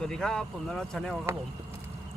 สวัสดีครับ ผมนรัชชาแนลครับผม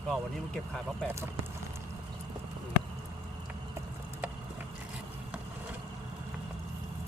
ก็วันนี้มาเก็บขายปลาแปดครับนี่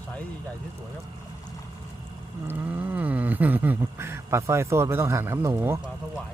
ไซส์ใหญ่ที่สวยครับอืมปลาสร้อยโซดไม่ต้องหันครับหนู ปลาสวาย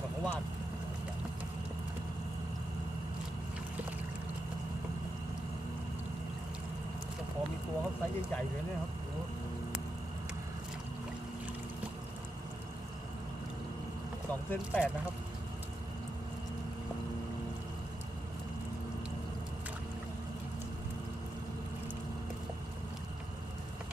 สังขวาดก็พอมีตัวเขาไซส์ใหญ่ๆเลยเนี่ยครับดู สองเส้นแปดนะครับ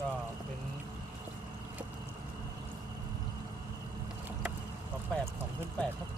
ก็เป็นปลาแปดสองเส้นแปดครับ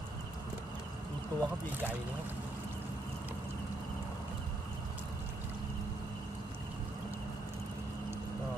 มีตัวครับใหญ่ๆเลยครับ ก็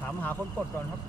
ถามหา คนกดก่อนครับ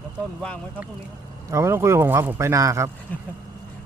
แล้วต้นว่างไหมครับพรุ่งนี้ครับเอาไม่ต้องคุยกับผมครับ ผมไปนาครับ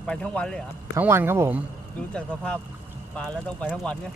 ไปทั้งวันเลยเหรอทั้งวันครับผม ดูจากสภาพปลาแล้วต้องไปทั้งวันเนี่ย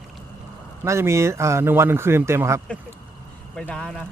น่าจะมีเอ่อหนึ่งวันหนึ่งคืนเต็มๆครับ ไปนานนะ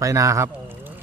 ไปนาครับ โอ้ย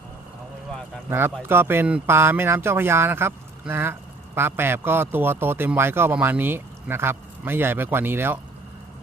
เอาเอาไม่ว่ากันนะครับ ไปก็เป็นปลาแม่น้ำเจ้าพระยานะครับนะฮะปลาแปบก็ตัวโตเต็มวัยก็ประมาณนี้นะครับ ไม่ใหญ่ไปกว่านี้แล้ว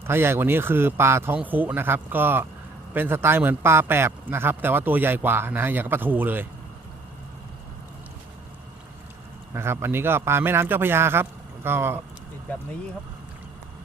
ถ้าใหญ่กว่านี้คือปลาท้องคุนะครับ ก็ เป็นสไตล์เหมือนปลาแปบนะครับ แต่ว่าตัวใหญ่กว่านะฮะอย่างกับปลาทูเลยนะครับ อันนี้ก็ปลาแม่น้ำเจ้าพระยาครับ ก็ติดแบบนี้ครับ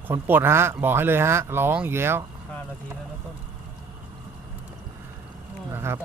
คนปลดฮะ บอกให้เลยฮะ ร้องอีกแล้วห้านาทีแล้วนะต้นนะครับ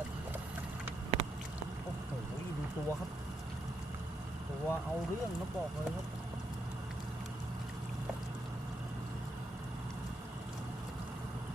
โอ้โหดูตัวครับ ตัวเอาเรื่องนะบอกเลยครับ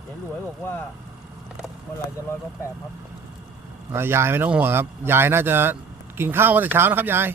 เดี๋ยวหลวยบอกว่า เมื่อไหรจะลอยก็แปดครับอะยายไม่ต้องห่วงครับ ยายน่าจะกินข้าวมาแต่เช้านะครับยาย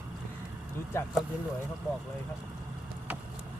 รู้จักครับเจ๊หลวยครับบอกเลยครับ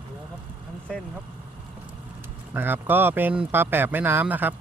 ดูครับทั้งเส้นครับนะครับ ก็เป็นปลาแปบแม่น้ำนะครับ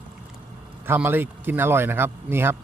ทำอะไรกินอร่อยนะครับ นี่ครับ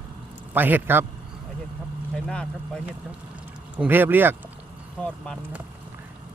ปลาเห็ดครับ ไปเห็ดครับไชัยนาทครับไปเห็ดครับกรุงเทพเรียก ทอดมันครับ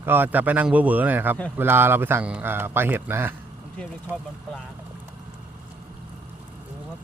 ก็จะไปนั่งเวอร์ๆหน่อยนะครับ เวลาเราไปสั่งอ่าปลาเห็ดนะฮะกรุงเทพเรียกทอดมันปลาครับดูครับ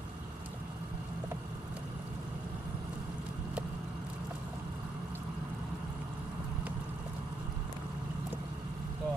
ก็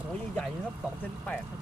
โอ้ย ใหญ่ๆนะครับสองเซนแปดครับ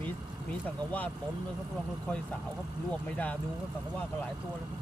มีมีสังกะวาดปนด้วยครับลองค่อยๆสาวครับรวบไม่ได้ดูครับสังกะวาดก็หลายตัวเลยครับ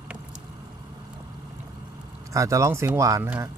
อาจจะร้องเสียงหวานนะฮะ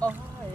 โอ้ย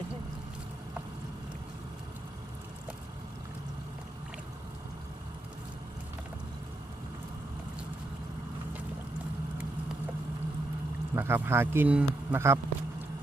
นะครับ หากินนะครับ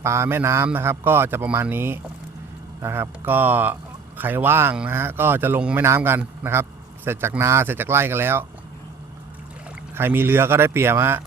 ปลาแม่น้ำนะครับ ก็จะประมาณนี้นะครับ ก็ใครว่างนะฮะก็จะลงแม่น้ำกันนะครับ เสร็จจากนาเสร็จจากไร่กันแล้ว ใครมีเรือก็ได้เปรียบฮะ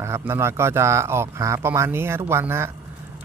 นะครับนันน้อยก็จะออกหาประมาณนี้ฮะทุกวันนะฮะ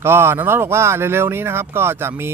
ก็นันน้อยบอกว่าเร็วๆนี้นะครับ ก็จะมี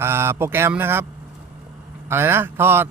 อ่าโปรแกรมนะครับ อะไรนะ ทอด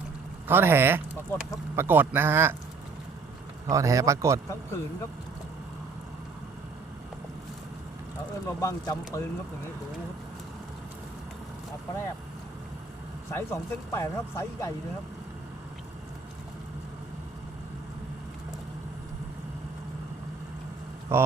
ทอดแหปรากฏครับปรากฏนะฮะ ทอดแหปรากฏทั้งผืนครับเอาเอื้อนมาบังจำปืนครับอย่างนี้ดูครับอัปแรกสายสองเส้นแปดครับสายใหญ่เลยครับก็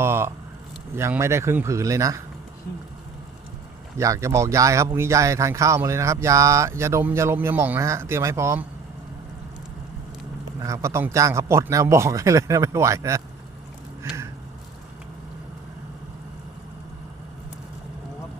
ยังไม่ได้ครึ่งผืนเลยนะ อยากจะบอกยายครับพรุ่งนี้ยายทานข้าวมาเลยนะครับยายาดมยาลมยาหม่องนะฮะเตรียมให้พร้อม นะครับ ก็ต้องจ้างเขาปลดนะบอกให้เลยนะไม่ไหวนะดูครับ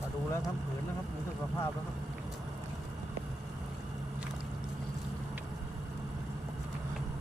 มาดูแล้วทั้งผืนนะครับดูสภาพแล้วครับ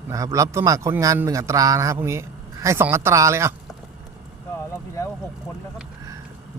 นะครับรับสมัครคนงานหนึ่งอัตรานะครับพรุ่งนี้ให้สองอัตราเลยเอาก็รอบที่แล้วหกคนนะครับ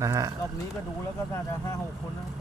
นะฮะรอบนี้ก็ดูแล้วก็น่าจะห้าหกคนนะครับ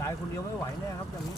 ยายคนเดียวไม่ไหวแน่ครับอย่างนี้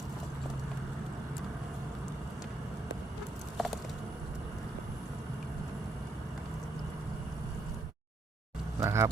นะครับ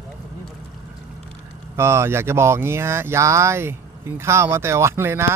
ก็อยากจะบอกงี้ฮะยายกินข้าวมาแต่วันเลยนะ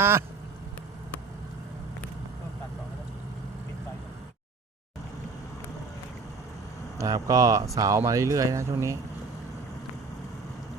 นนะครับก็สาวมาเรื่อยๆนะช่วงนี้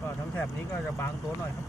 ก็ทั้งแถบนี้ก็จะบางตัวหน่อยครับ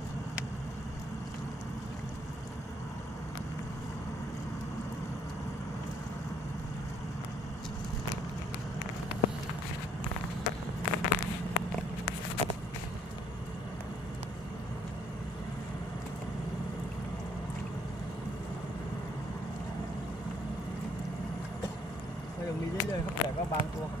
ก็ยังมีเรื่อยๆครับ แต่ก็บางตัวครับ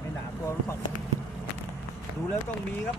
ไม่หนาตัวมันฝักดูแล้ว ต้องมีครับ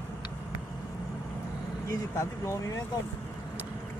ยี่สิบสามสิบโลมีไหมต้น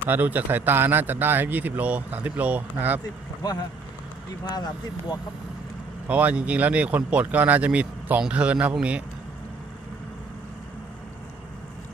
ถ้าดูจากสายตาน่าจะได้ครับยี่สิบโลสามสิบโลนะครับสิบผมว่ายี่ห้าสามสิบบวกครับ เพราะว่าจริงๆแล้วนี่คนปลดก็น่าจะมีสองเทิร์นนะครับพวกนี้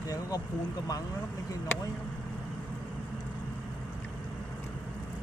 เนี่ยก็ปูนกระมังนะครับไม่ใช่น้อยครับ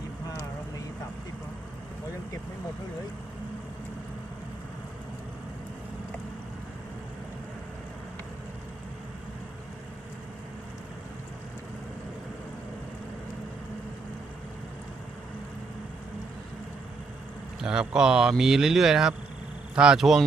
ยี่ห้าเรามีสามสิบครับเรายังเก็บไม่หมดเลย นะครับ ก็มีเรื่อย ๆ นะครับ ถ้าช่วง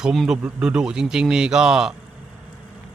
ชุมๆดุดุๆจริง ๆ นี่ก็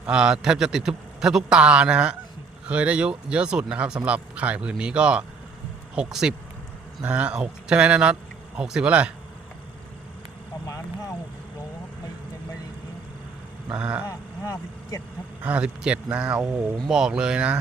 อ่าแทบจะติดทุกแทบทุกตานะฮะเคยได้เยอะเยอะสุดนะครับสำหรับข่ายผืนนี้ก็หกสิบนะฮะหกใช่ไหมนะน็อตหกสิบเท่าไหร่ประมาณห้าหกโลครับไม่ไม่ไม่ได้เยอะนะฮะห้าห้าสิบเจ็ดครับห้าสิบเจ็ดนะโอ้โหผมบอกเลยนะ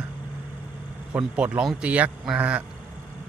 คนปลดร้องเจี๊ยกนะฮะ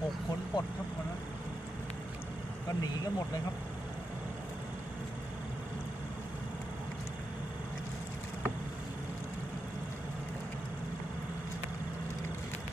หกคนปลดครับวันนั้น ก็หนีกันหมดเลยครับ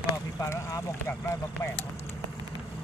ก็พี่ปาและอาบอกจัดได้มาแปดครับ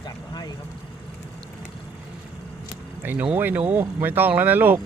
จัดให้ครับไอ้หนูไอ้หนูไม่ต้องแล้วนะลูก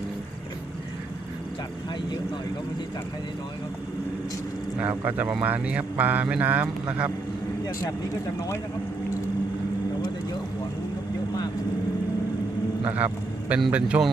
จัดให้เยอะหน่อยก็ไม่ใช่จัดให้น้อยๆครับนะครับก็จะประมาณนี้ครับปลาแม่น้ำนะครับ เนี่ยแถบนี้ก็จะน้อยนะครับ แต่ว่าจะเยอะหัวนู้นครับเยอะมาก นะครับ เป็นเป็นช่วง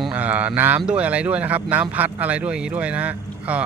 น้ำด้วยอะไรด้วยนะครับ น้ำพัดอะไรด้วยอย่างนี้ด้วยนะฮะก็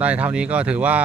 ได้เท่านี้ก็ถือว่า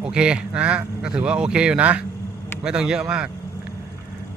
โอเคนะฮะก็ถือว่าโอเคอยู่นะ ไม่ต้องเยอะมาก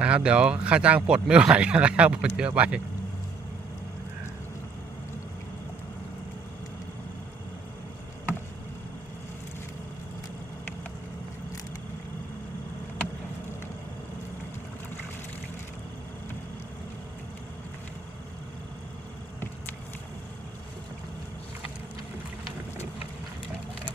นะครับ เดี๋ยวค่าจ้างปลดไม่ไหวนะครับปลดเยอะไป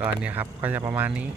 นะฮะก็เนี่ยครับ ก็จะประมาณนี้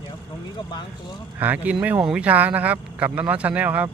เดี๋ยวตรงนี้ก็บางตัวครับหากินไม่ห่วงวิชานะครับ กับน้องน้องชาแนลครับ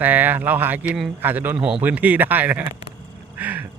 แต่เราหากินอาจจะโดนห่วงพื้นที่ได้นะ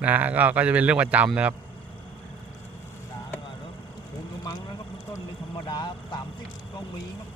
นะฮะก็ก็จะเป็นเรื่องประจำนะครับด่ามาแล้วปูนกระมังนะครับต้นไม่ธรรมดาสามสิบต้องมีครับ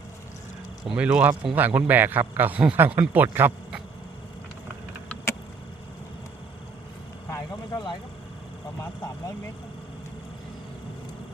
ผมไม่รู้ครับสงสารคนแบกครับ กับสงสารคนปลดครับ ขายก็ไม่เท่าไหร่ครับ ประมาณสามร้อยเมตร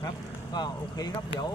ครับ ก็โอเคครับ เดี๋ยว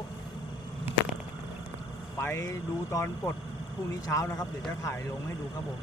ไปดูตอนปลดพรุ่งนี้เช้านะครับ เดี๋ยวจะถ่ายลงให้ดูครับผม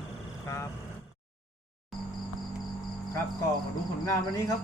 ครับ ครับก็มาดูผลงานวันนี้ครับ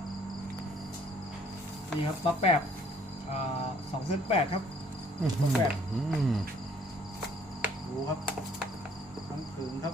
นี่ครับปลาแปบอ่าสองเส้นแปดครับแปดอืมดูครับทั้งผืนครับ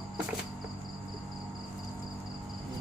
นี่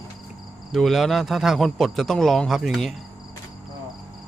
ดูแล้วนะ ถ้าทางคนปลดจะต้องร้องครับอย่างนี้ ก็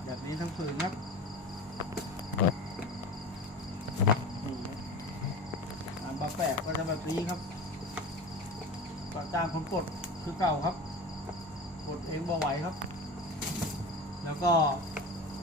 แบบนี้ทั้งผืนครับนี่ครับอ่าปลาแปบก็จะแบบนี้ครับปลาจ้างคนกดคือเก่าครับกดเองบ่ไหวครับ แล้วก็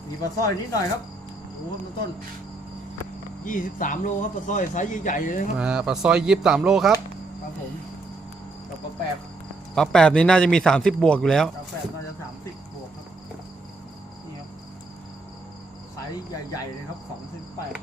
มีปลาสร้อยนิดหน่อยครับโอ้โหครับต้นยี่สิบสามโลครับปลาสร้อยไซส์ใหญ่ๆเลยครับ อ่าปลาซอยยิบสามโลครับ ครับผมกับปลาแปบ ปลาแปดนี้น่าจะมี30บวกอยู่แล้วปลาแปบน่าจะสามสิบบวกครับ นี่ครับไซส์ใหญ่ๆเลยครับสองเส้นแปด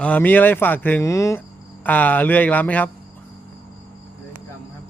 อ่า มีอะไรฝากถึง อ่า เรืออีกลำไหมครับเรือนกำครับ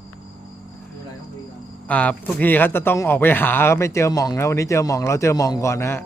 ดูอะไรต้องดูกำอ่า ทุกทีเขาจะต้องออกไปหาครับไม่เจอหม่องแล้ววันนี้เจอหม่องเราเจอหม่องก่อนนะฮะ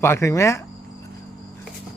โฝากถึงไหมฮะ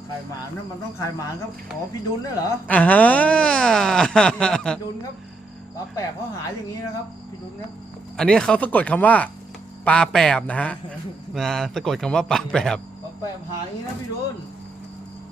ไข่หมานนั่นมันต้องไข่หมานครับ อ๋อ พี่ดุลนี่เหรอ อ่าฮะ พี่ดุลครับปลาแปบเขาหาอย่างนี้นะครับพี่ดุลครับอันนี้เขาสะกดคำว่าปลาแปบนะฮะนะสะกดคำว่าปลาแปบปลาแปแปบหาอย่างนี้นะพี่รุน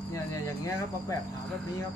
เนี่ยเนี่ยอย่างเงี้ยครับปลาแปบหาแบบนี้ครับ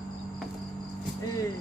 เอ๊ะ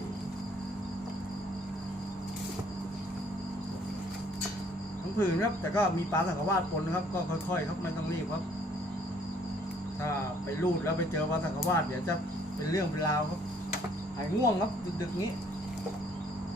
ทั้งผืนครับแต่ก็มีปลาสังกวาดปนนะครับ ก็ค่อยๆครับไม่ต้องรีบครับถ้าไปรูดแล้วไปเจอปลาสังกวาดเดี๋ยวจะเป็นเรื่องเป็นราวครับหายง่วงครับดึกๆนี้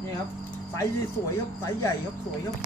นี่ครับไซส์สวยครับไซส์ใหญ่ครับสวยครับ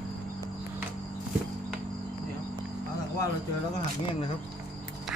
นี่ครับปลาสังกวาดเราเจอแล้วก็หักเงี้ยงเลยครับ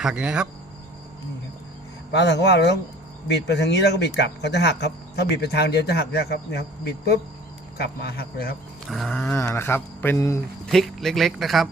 หักยังไงครับปลาสังกวาดเราต้องบิดไปทางนี้แล้วก็บิดกลับเขาจะหักครับ ถ้าบิดไปทางเดียวจะหักยากครับเนี่ยครับบิดปุ๊บกลับมาหักเลยครับ อ่านะครับ เป็นทริกเล็ก ๆนะครับ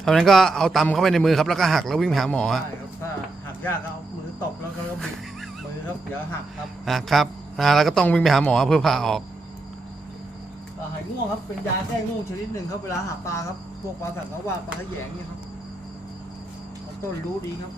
เท่านั้นก็เอาตำเข้าไปในมือครับแล้วก็หักแล้ววิ่งไปหาหมอฮะใช่ครับถ้าหักยากก็เอามือตบแล้วก็บิดมือครับเดี๋ยวหักครับอ่าครับ อ่าแล้วก็ต้องวิ่งไปหาหมอเพื่อผ่าออกปลาหายง่วงครับ เป็นยาแก้ง่วงชนิดหนึ่งครับ เวลาหาปลาครับ พวกปลาสังกวาดปลาขยงเนี่ยครับต้นรู้ดีครับ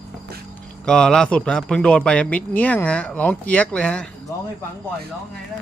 ก็ล่าสุดนะเพิ่งโดนไปมิดเงี้ยงฮะร้องเจี๊ยกเลยฮะผมร้องให้ฟังบ่อยร้องไงนะ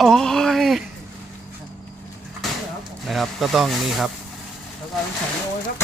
โอ้ยเนี่ยครับนะครับ ก็ต้องนี่ครับ แล้วก็น้ำแข็งโรยครับ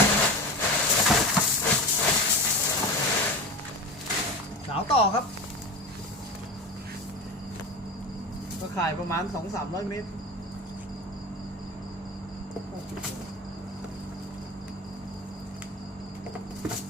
สาวต่อครับ ก็ขายประมาณสองสามร้อยเมตร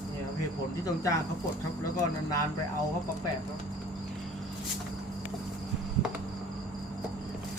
เนี่ยเหตุผลที่ต้องจ้างเขาปลดครับ แล้วก็นานๆไปเอาเขาปลาแปดครับ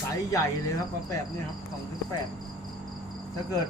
ไซส์ใหญ่เลยครับปลาแปดเนี่ยครับสองถึงแปดถ้าเกิด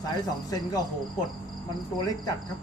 ไซส์สองเซนก็โหปลด มันตัวเล็กจัดครับ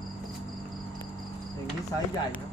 อย่างนี้ไซส์ใหญ่ครับ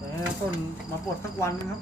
แต่ต้นมาปลดสักวันครับ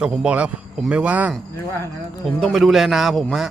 ก็ผมบอกแล้ว ผมไม่ว่าง ไม่ว่างนะผมต้องไปดูแลนาผมฮะ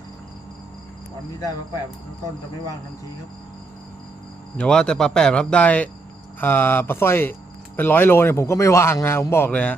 วันนี้ได้มาแปดต้นจะไม่ว่างทันทีครับ อย่าว่าแต่ปลาแปบครับได้ อ่าปลาสร้อยเป็นร้อยโลเนี่ยผมก็ไม่ว่างนะผมบอกเลยฮะ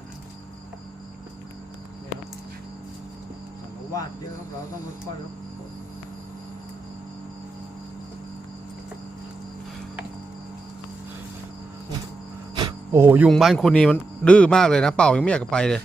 โอ้โหยุงบ้านคุณนี่มันดื้อมากเลยนะ เป่ายังไม่อยากจะไปเลย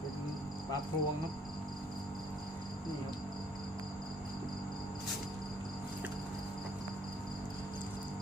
เป็นปลาพรวงครับ นี่ครับ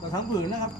กระทั้งผืนนะครับ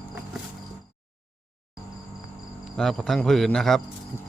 นะครับทั้งผืนนะครับ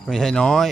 ไม่ใช่น้อย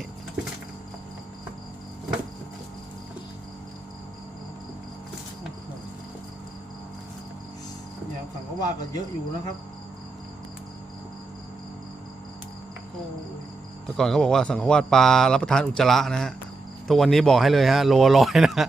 เนี่ยสังกวาดก็เยอะอยู่นะครับโอ้ย แต่ก่อนเขาบอกว่าสังฆวาสปลารับประทานอุจจาระนะฮะทุกวันนี้บอกให้เลยฮะโลร้อยนะฮะ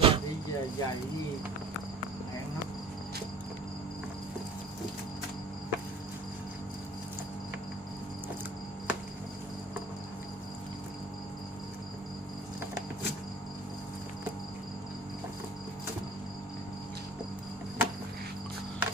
ว่าที่ใหญ่ๆนี่แพงครับ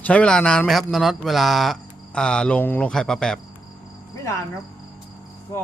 ใช้เวลานานไหมครับนน็อตเวลาอ่าลงลงไข่ปลาแปบไม่นานครับ ก็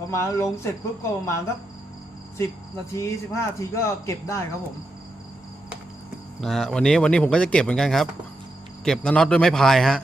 ประมาณลงเสร็จปุ๊บก็ประมาณสักสิบนาทีสิบห้านาทีก็เก็บได้ครับผม นะฮะวันนี้วันนี้ผมก็จะเก็บเหมือนกันครับ เก็บนน็อตด้วยไม้พายฮะ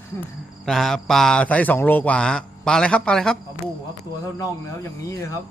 นะฮะปลาไซส์สองโลกว่าฮะปลาอะไรครับปลาอะไรครับ ปลาบูครับตัวเท่าน่องเลยครับอย่างนี้เลยครับ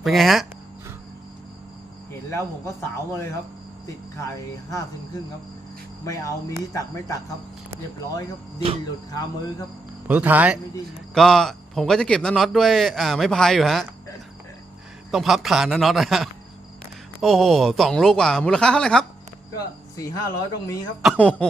เป็นไงฮะเห็นแล้วผมก็สาวมาเลยครับ ติดไข่ห้าถึงครึ่งครับ ไม่เอามีที่ตักไม่ตักครับ เรียบร้อยครับดิ้นหลุดคามือครับผลสุดท้าย ไม่ดิ้นครับก็ผมก็จะเก็บนน็อตด้วยอ่าไม้พายอยู่ฮะ ต้องพับฐานนน็อตนะฮะโอ้โหสองโลกว่า มูลค่าเท่าไหร่ครับ ก็สี่ห้าร้อยต้องมีครับ โอ้โห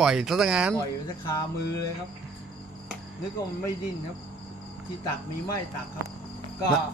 ปล่อยซะงั้น ปล่อยมันจะคามือเลยครับ นึกว่ามันไม่ดิ้นครับ ที่ตักมีไม่ตักครับ ก็แล้ว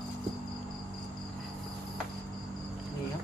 นี่ครับ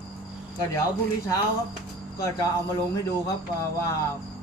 ก็เดี๋ยวพรุ่งนี้เช้าครับ ก็จะเอามาลงให้ดูครับว่าว่า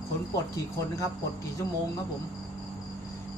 คนปลดกี่คนนะครับปลดกี่ชั่วโมงครับผม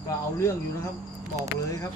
ก็เอาเรื่องอยู่นะครับ บอกเลยครับ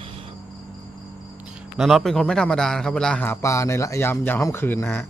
นน็อตเป็นคนไม่ธรรมดานะครับ เวลาหาปลาในยามยามค่ำคืนนะฮะ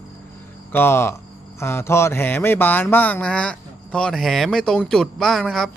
ก็อ่าทอดแหไม่บานบ้างนะฮะทอดแหไม่ตรงจุดบ้างนะครับ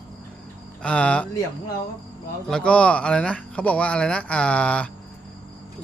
อ่าเหลี่ยมของเราครับเราจะแล้วก็อะไรนะเขาบอกว่าอะไรนะอ่า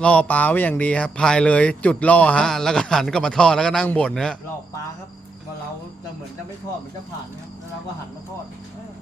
ล่อปลาไว้อย่างดีครับพายเลยจุดล่อฮะ แล้วก็หันก็มาทอดแล้วก็นั่งบ่นนะฮะหลอกปลาครับ ว่าเราจะเหมือนจะไม่ทอดเหมือนจะผ่านนะครับแล้วเราก็หันมาทอดเออ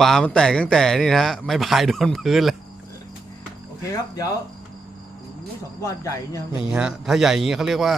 ปลามันแตกตั้งแต่นี่นะฮะไม่พายโดนพื้นเลยโอเคครับ เดี๋ยวโอ้โหสองวาดใหญ่เนี่ยครับนี่ฮะ ถ้าใหญ่อย่างนี้เขาเรียกว่า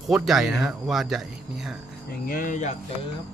โคตรใหญ่นะฮะวาดใหญ่นี่ฮะอย่างเงี้ยอยากเจอครับ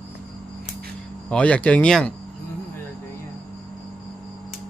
อ๋ออยากเจอเงี้ยงอืมอยากเจออย่างเงี้ย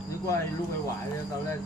นึกว่าไอ้ลูกไอ้หวายเลยตอนแรก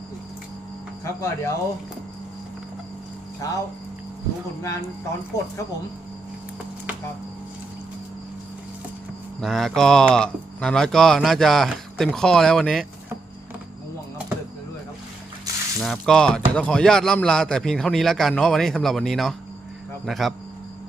ครับก็เดี๋ยว เช้าดูผลงานตอนปลดครับผม ครับนะฮะก็นาน้อยก็น่าจะเต็มข้อแล้ววันนี้ง่วงครับตึกไปด้วยครับ นะครับก็เดี๋ยวต้องขออนุญาตล่ำลาแต่เพียงเท่านี้แล้วกันเนาะวันนี้สำหรับวันนี้เนาะครับนะครับ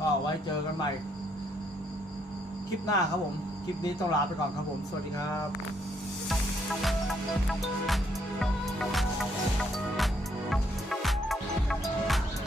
ก็ไว้เจอกันใหม่ คลิปหน้าครับผม คลิปนี้ต้องลาไปก่อนครับผม สวัสดีครับ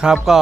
ครับก็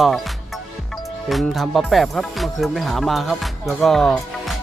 เป็นทำปลาแปบครับเมื่อคืนไปหามาครับ แล้วก็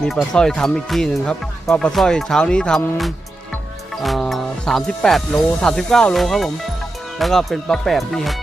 มีปลาสร้อยทำอีกที่หนึ่งครับ ก็ปลาสร้อยเช้านี้ทำสามสิบแปดโลสามสิบเก้าโลครับผม แล้วก็เป็นปลาแปบนี่ครับ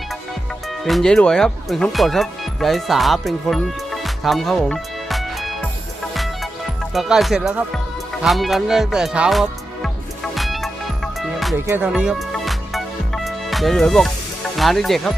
เป็นยายหลวยครับ เป็นคนกดครับยายสาเป็นคนทำครับผมก็ใกล้เสร็จแล้วครับทำกันตั้งแต่เช้าครับนี่ครับเหลือแค่เท่านี้ครับยายหลวยบอกงานเด็กๆครับ